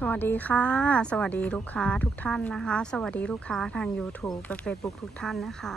สวัสดีค่ะ สวัสดีลูกค้าทุกท่านนะคะ สวัสดีลูกค้าทาง YouTube และ Facebook ทุกท่านนะคะ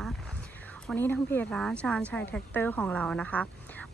วันนี้ทางเพจร้านชาญชัยแท็กเตอร์ของเรานะคะ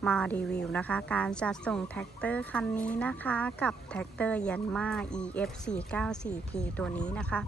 มารีวิวนะคะ การจัดส่งแท็กเตอร์คันนี้นะคะ กับแท็กเตอร์ยันมา EF 4 9 4 P ตัวนี้นะคะ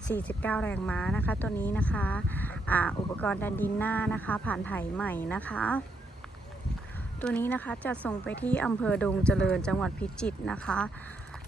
49 แรงม้านะคะ ตัวนี้นะคะอ่าอุปกรณ์ดันดินหน้านะคะ ผ่านไถใหม่นะคะตัวนี้นะคะจะส่งไปที่อำเภอดงเจริญจังหวัดพิจิตรนะคะ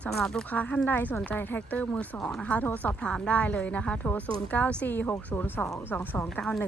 สำหรับลูกค้าท่านใดสนใจแท็กเตอร์มือสองนะคะ โทรสอบถามได้เลยนะคะ โทร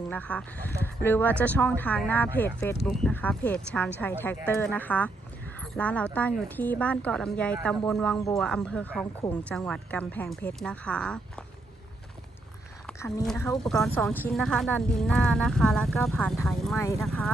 0946022291 นะคะ หรือว่าจะช่องทางหน้าเพจ Facebook นะคะ เพจชานชัยแท็กเตอร์นะคะ ร้านเราตั้งอยู่ที่บ้านเกาะลำไยตำบลวังบัวอำเภอคลองขลุงจังหวัดกำแพงเพชรนะคะคันนี้นะคะ อุปกรณ์ 2 ชิ้นนะคะดันดินหน้านะคะ แล้วก็ผ่านไถใหม่นะคะ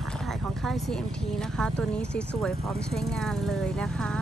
ผ่านถ่ายของค่าย CMT นะคะ ตัวนี้สีสวยพร้อมใช้งานเลยนะคะ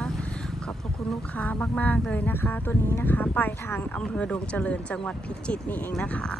ค้ามาก ๆเลยนะคะ ตัวนี้นะคะไปทางอำเภอดงเจริญจังหวัดพิจิตรนี่เองนะคะ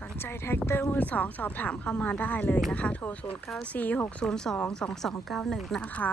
สนใจแท็กเตอร์มือสองสอบถามเข้ามาได้เลยนะคะ โทร 0 9 4 6 0 2 2 2 9 1 นะคะ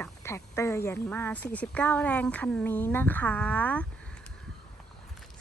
กับแท็กเตอร์ยันมา 49 แรงคันนี้นะคะ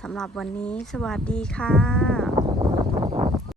สำหรับวันนี้สวัสดีค่ะ